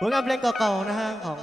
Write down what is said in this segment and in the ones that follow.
ผลงานเพลงเก่าๆนะฮะของ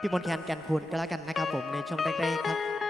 พี่มนต์แคนแก่นคูณก็แล้วกันนะครับผมในช่วงแรกๆครับ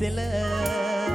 เสียเลย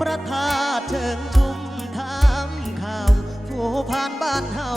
ประทาเชิงชุ่มถามข่าว ผู้ผ่านบ้านเฮา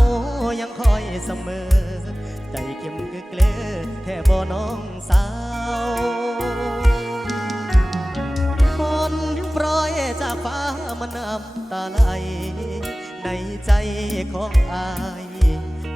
ยังคอยเสมอ ใจเข้มกึกเกลอแท่บ่น้องสาวฝนโปรยจากฟ้ามันน้ำตาไหลในใจของอาย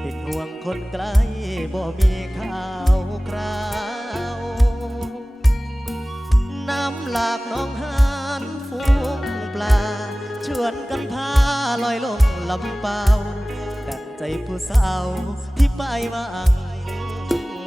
เป็นห่วงคนไกลบ่มีข่าวคราว หลากน้องหานฟูงปลา ชวนกันพาลอยลงลำเปล่าดังใจผู้สาวที่ไปวาง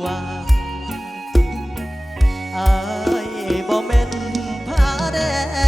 วางอายบ่แม่นผ้าแด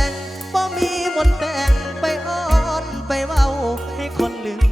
งบ่มีมนแต่งไปอ้อนไปเว้าให้คนลืม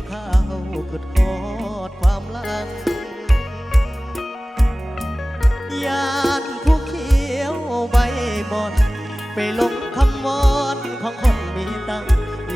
ลงคำวอนของคนมีตัง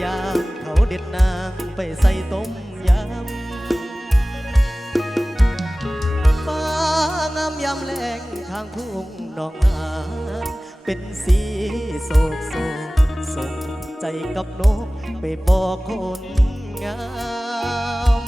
ยานเขาเด็ดนางไปใส่ต้มยำฟ้างามยามแรงทางทุ่งนองหานเป็นสีโศกโศกส่งใจกับนกไปบอกคนงาม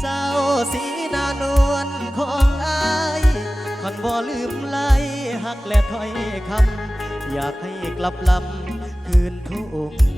เจ้าสีนานวลของอายคันบ่ลืมไล หักและถ้อยคำอยากให้กลับลำคืนทุ่ง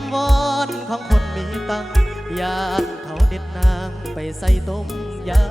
ำวอนของคนมีตังค์ยานเขาเด็ดนางไปใส่ต้มยำ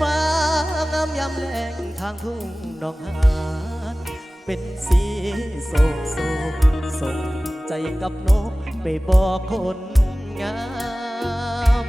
ฟ้างามยามแรงทางทุ่งหนองหานเป็นสีโศกโศกส่งใจกับนกไปบอกคนงาม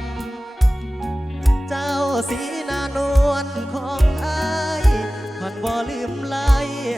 เจ้าสีนานวลของอายขันบ่ลืมไล่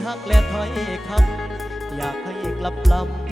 หักและถอยคำ อยากให้กลับลำ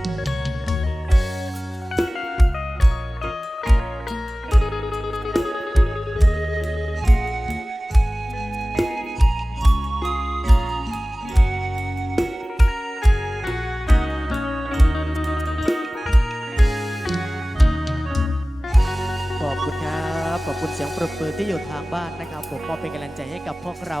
ที่อยู่ทางบ้านนะครับ ผมมอเป็นกำลังใจให้กับพวกเรา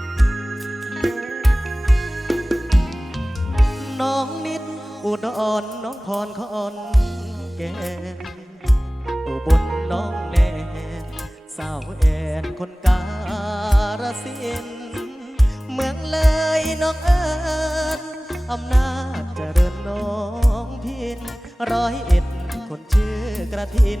ร้อยเอ็ดคนชื่อกระทิน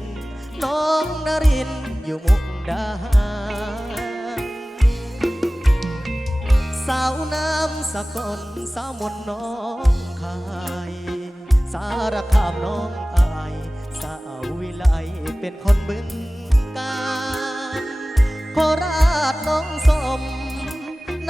น้องนรินอยู่มุกดาหารสาวน้ำสกลสาวมนน้องคาย สารคามน้องอาย สาววิไลเป็นคนบึงการโคราชน้องสม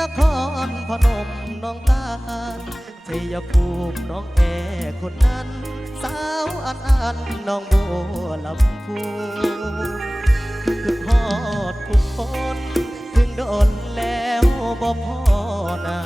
นครพนมน้องตาล ชัยภูมิน้องแอคนนั้น สาวอันอันน้องบัวลำพูคือฮอดทุกคนถึงโดนแล้วบ่พอนา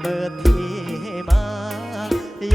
เบอร์ที่ให้มา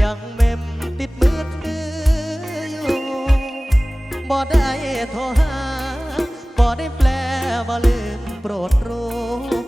ยังเมมติดมือถืออยู่บ่ได้โทรหาบ่ได้แปลว่าลืมโปรดรู้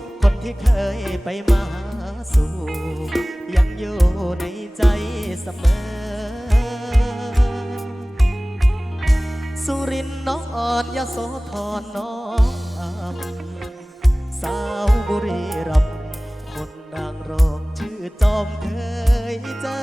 ที่เคยไปมาสู่ ยังอยู่ในใจเสมอ สุรินทร์น้องอ่อนยโสธรน้องอำสาวบุรีรัมย์คนนางรองชื่อจอมเคยเจอ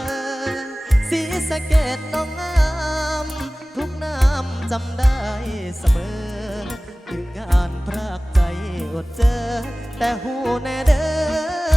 สีสะเกดน้องงามทุกน้ำจำได้เสมอถึงงานพรากใจ อดเจอ แต่หูแน่เด้อ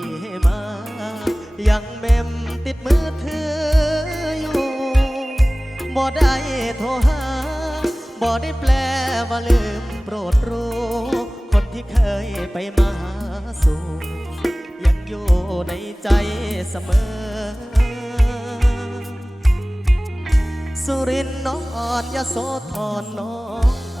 องอ่อนยโสธรน้องอ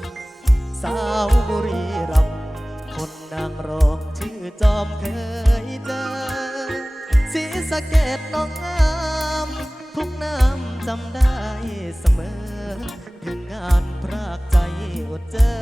ำสาวบุรีรัมคนนางรองชื่อจอมเคยเจอสีสะเกดน้องงาม ทุกน้ำจำได้เสมอ ถึงงานพรากใจอดเจอ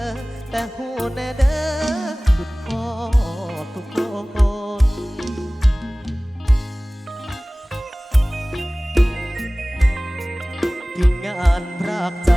แต่หูแน่เด้อคือพ่อทุกคนานพรากใจ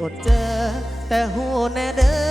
อดเจอ แต่หูแน่เด้อ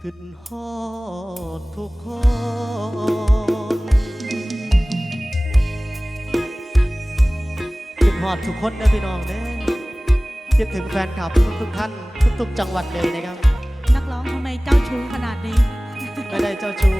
ขึ้นฮอดทุกคนขึ้นฮอดทุกคนนะพี่น้องเด้อคิดถึงแฟนคลับทุกๆท่านทุกๆจังหวัดเลยนะครับ นักร้องทำไมเจ้าชู้ขนาดนี้ไม่ได้เจ้าชู้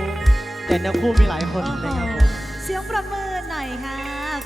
แต่เนื้อคู่มีหลายคนโอ้โหนะครับผม เสียงประมือหน่อยค่ะ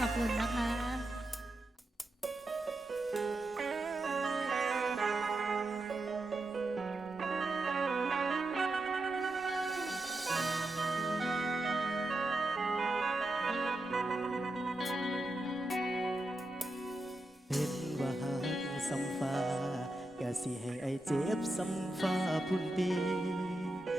ขอบคุณนะคะ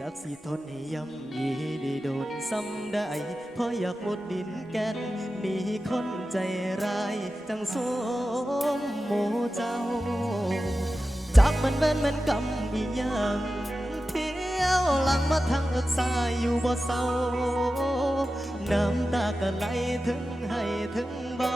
จักสิทนให้ย่ำยีได้โดนซ้ำได้เพราะอยากหมดดินแก่นหนีคนใจร้าย จังสมโมเจ้าจากมันเป็นมือนกำอีหยังเที่ยวหลังมาทางเอิกสายอยู่บ่เศร้าน้ำตาก็ไหลถึงให้ถึงเบา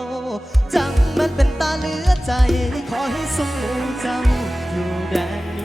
จังมันเป็นตาเหลือใจ ขอให้สู้เจ้าอยู่แดน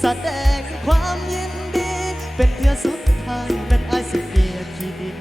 แสดงความยินดี เป็นเพื่อสุดท้ายเป็นไอสิเดียขีดิน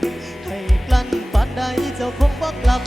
ให้กลั้นปานใดเจ้าคงบอกกลับ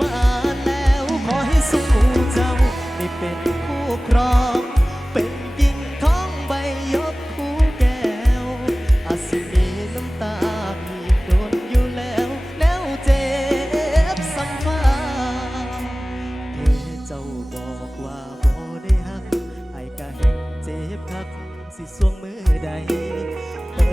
มาแล้วขอให้สู้เจ้าได้เป็นคู่ครอง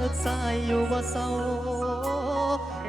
เอิกสายอยู่ว่าเศร้า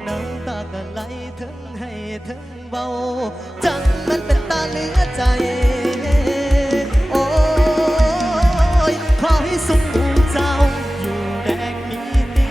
น้ำตาก็ไหลถึงให้ถึงเบา จังมันเป็นตาเหลือใจ โอ้ยขอให้สุขเจ้าอยู่แดงนี้ดี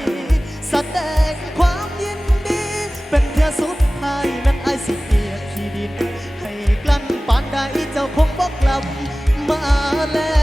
แสดงความยินดี เป็นเธอสุดท้ายแมันไอายสิเกียรที่ดิน ให้กลั้นปานใดเจ้าคงบอกกลับมาแล้ว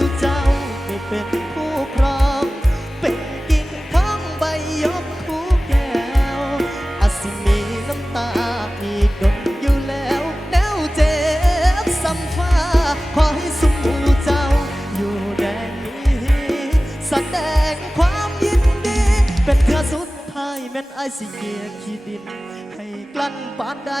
ลั้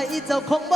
นปา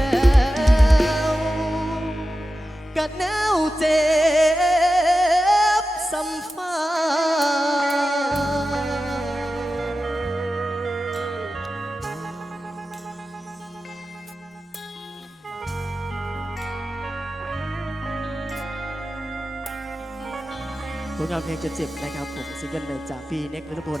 ลงานเพลงจะเจ็บนะครับผมซิงเกิลใหม่จากพี่เน็กนรพล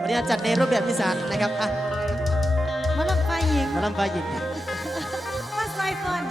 วันนี้จัดในรูปแบบอีสานนะครับอะมาลำไฟหญิงมาลำไฟหญิงมาไซฟอน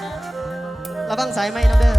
เราฟังสายไหมน้องเด้อ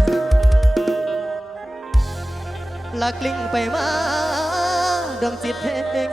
ละกลิ้งไปมาดวงจิตเพลง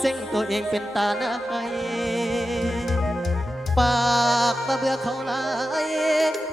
เส้งตัวเองเป็นตาหน้าไปากมาเบื่อเขาหลาย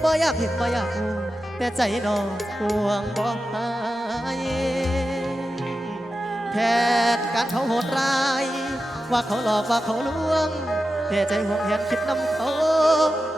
บ่อยากเห็นบ่อยากรู้ แต่ใจนองห่วงบ่หายแทนการเขาโหดร้าย ว่าเขาหลอกว่าเขาลวง แต่ใจห่วงแหนคิดน้ำเขา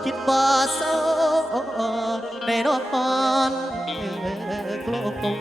คิดบ่เศร้าในนอนเออกลม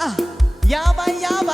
อะยาวไปยาวไป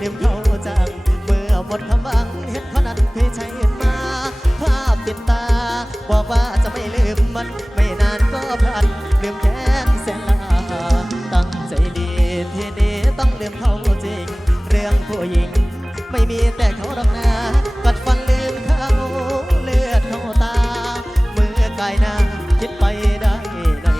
เลยคิดลืมเขาจังเมื่อหมดคำบังเห็นเขานั้นเคยใช้มา ภาพติดตา บอกว่าจะไม่ลืมมัน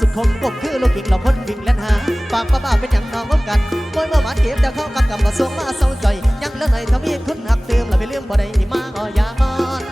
สุดคมกบคือลูกกิ่งเราคนวิ่งเล่นหาปากป้าบ้าเป็นอย่างนองร่วมกันโอยมาหมาเก็บแต่เข้ากับกับมาส่งมาเศร้าใจยังเลือหน่อยทวีคุณหักเติมแล้วไปลืมบ่ได้มาอ่อยามอน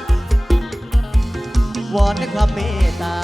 วอนในความเมตตา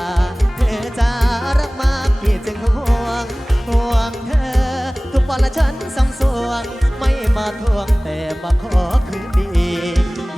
เธอจะรักมากพี่จึงห่วงห่วงเธอ ทุกวันละฉันสำสวง ไม่มาทวงแต่มาขอคืนดี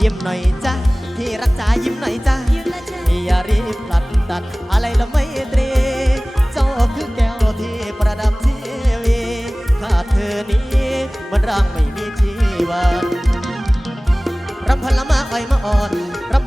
ยิ้มหน่อยจ้ะที่รักจ๋ายิ้มหน่อยจ้ะยืนละจ้ะอย่ารีบผลัดตัดอะไรละไม่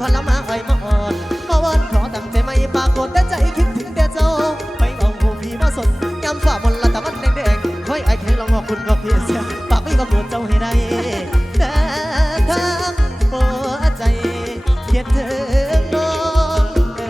อนแล้วมาอ่อยมาอ่อนมาวอนขอตั้งใจไม่ปากฏแต่ใจคิดถึงแต่เจ้าไม่ต้องผู้พี่มาสนยำฝ่ามนละตะวันแดงๆคอยไอ้แข่งลองงอกคุณก็เพียเสียปากไม่ก็ปวดเจ้าให้ได้แต่ทำปัวใจเขีนถึงน้งเอ๋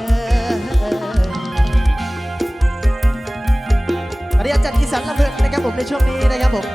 เรีนจัดอีสานละเพิดนะครับผมในช่วงนี้นะครับผม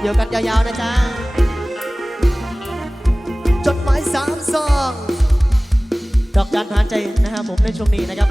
เดี๋ยวกันยาวๆนะจ๊ะจดหมายสามซอง ดอกจันทานใจนะครับผมในช่วงนี้นะครับ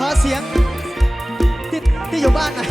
ขอเสียงที่ที่อยู่บ้านนะ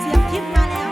เสียงทิพมาแล้ว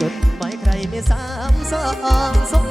จดหมายใครมีสามสองสอง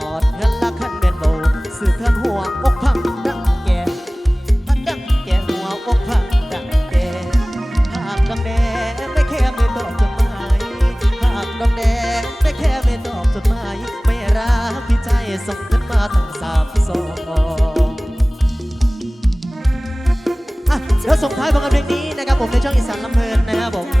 นนี้นะครับผมในช่องอีสานลำเพลินนะครับผม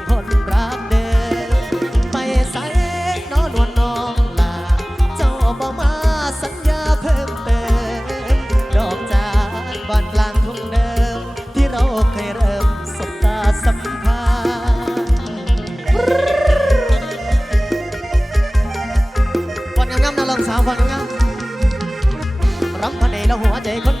내 건.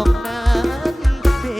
อกนั้นเพล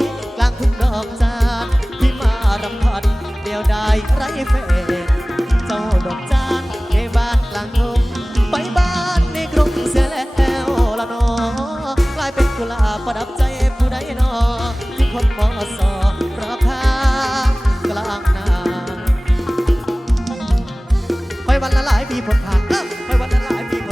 งนกลางทุ่งดอกจานที่มารำพันเดียวได้ไร้แฟน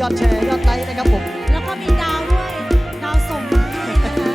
ยอดแชร์ยอดไลค์นะครับผม แล้วก็มีดาวด้วย ดาวส่งมาให้นะคะ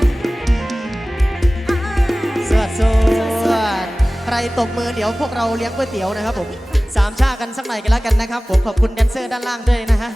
สวัสดีครับใครตบมือเดี๋ยวพวกเราเลี้ยงก๋วยเตี๋ยวนะครับผมสามชาติกันสักหน่อยกันแล้วกันนะครับผมขอบคุณแดนเซอร์ด้านล่างด้วยนะฮะ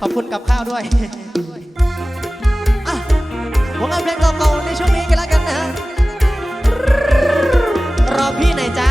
ขอบคุณกับข้าวด้วยอะผมเอาเพลงเก่าๆในช่วงนี้กันแล้วกันนะฮะรอพี่หน่อยจ้า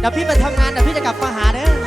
เดี๋ยวพี่ไปทำงานเดี๋ยวพี่จะกลับมาหาเด้อ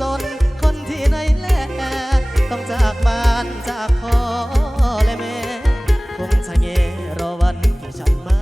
จนคนที่ในแลต้องจากบ้านจากพ่อและแม่ คงชะเงรอวันที่ฉันมา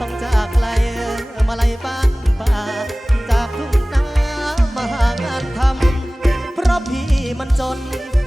ต้องจากไกลมาไลบ้านป่า จากทุ่งนามาหางานทำเพราะพี่มันจน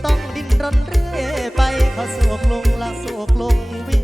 ต้องดิ้นรนเรื่อยไปเขาสวกลงละสวกลงวิ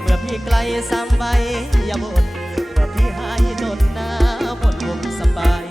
เมื่อพี่ไกลซ้ำไปอย่าบ่นเมื่อพี่หายจนหน้าหมดผมสบาย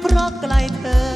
เพราะไกลเธอ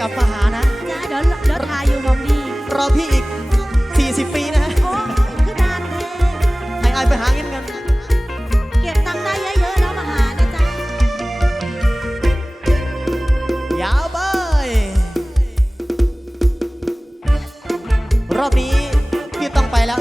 กลับมาหานะ จ้าเดี๋ยวเดี๋ยวทาอยู่มองดีรอพี่อีก 40 ปีนะฮะคือนานแท้ให้อายไปหาเงินกัน เก็บตังค์ได้เยอะๆแล้วมาหานะจ๊ะยาวไปรอบนี้พี่ต้องไปแล้ว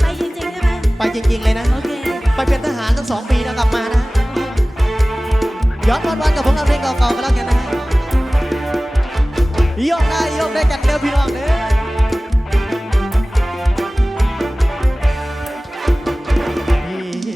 ไปจริงๆใช่ไหมไปจริง ๆ เลยนะ โอเคไปเป็นทหารตั้งสองปีแล้วกลับมานะ ย้อนวันๆกับผมเราเพลงเก่าๆกันแล้วกันนะ ด้วยกันเด้อพี่น้องเด้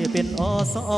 อเป็นอสอ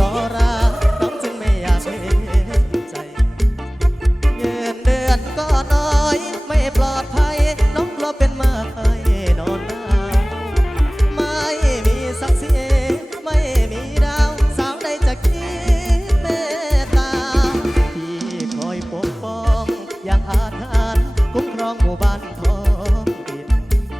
รอรา